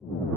you